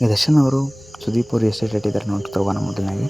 ದರ್ಶನ್ ಅವರು ಸುದೀಪ್ ಅವರು ಎಷ್ಟು ರೇಟ್ ಇದ್ದಾರೆ ನೋಡ್ತಾ ಹೋಗೋಣ ಮೊದಲನೇ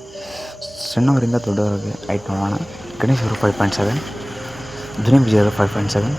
ಸಣ್ಣವರಿಂದ ದೊಡ್ಡವರಿಗೆ ಐಟ್ ನೋಡೋಣ ಗಣೇಶ್ ಅವರು five point seven Duniya Vijay ಅವರು five point seven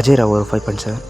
Ajay Rao ಅವರು five point seven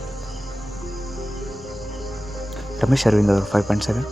Ramesh Aravind ಅವರು five point seven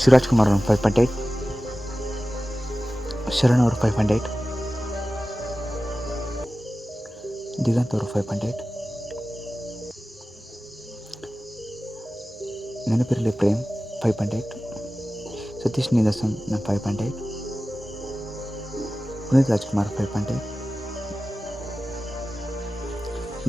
Shivaraj Kumar ಅವರು ಫೈವ್ ಪಾಯಿಂಟ್ ಏಯ್ಟ್ ಶರಣ್ ಅವರು ಫೈವ್ ಪಾಯಿಂಟ್ ಏಯ್ಟ್ ದಿಗಂತ್ ಅವರು five point eight ನೆನಪಿರಲಿ Prem five point eight Satish ನೀಲಸನ್ ನಾನು five point eight Puneeth Rajkumar five point eight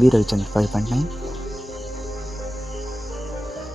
V Ravichandra five point nine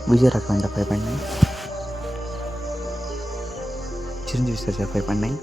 Vijaya Raghavendra five point nine Chiranjeevi Sarja five point nine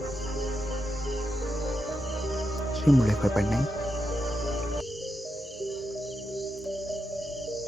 Srimurali five point nine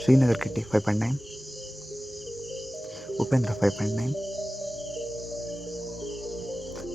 Srinagar Kitty five point Upendra five point nine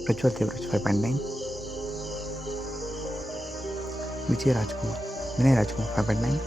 Prajwal Devaraj five point nine Vijay Rajkumar, Vinay Rajkumar five point nine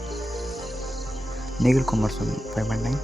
Nikhil Kumar Swamy five point nine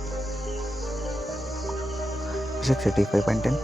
Rishabh Shetty five point ten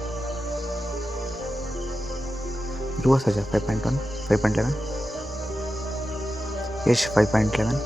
Dhruva सजा five point one five point eleven Yash five point eleven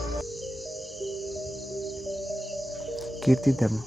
Keerthi Dharma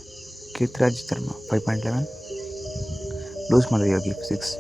Keerthiraj Dharma five point eleven loose ಮಾಡಿದ Yogi six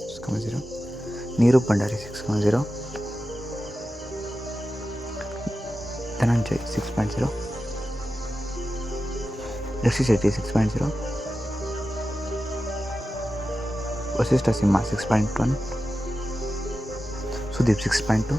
six comma zero ನೀರು Bhandari six comma zero Dhananjay six point zero Rakshit Shetty six point zero Vasishta Simha six point one Sudeep six point two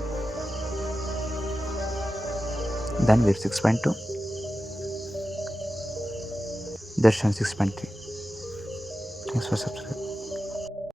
Dhanveer six point two Darshan six point three. Thanks for subscribe